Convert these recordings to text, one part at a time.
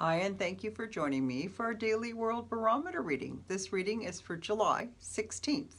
Hi, and thank you for joining me for our daily World Barometer reading. This reading is for July 16th.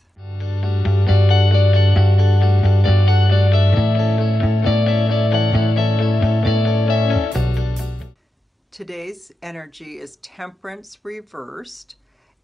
Today's energy is temperance reversed,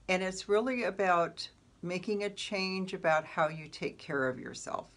and it's really about making a change about how you take care of yourself.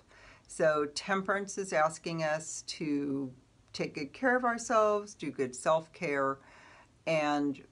So, temperance is asking us to take good care of ourselves, do good self care, and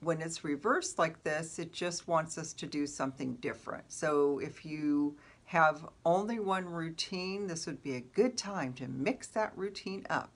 when it's reversed like this, it just wants us to do something different. So if you have only one routine, this would be a good time to mix that routine up.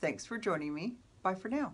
Thanks for joining me. Bye for now.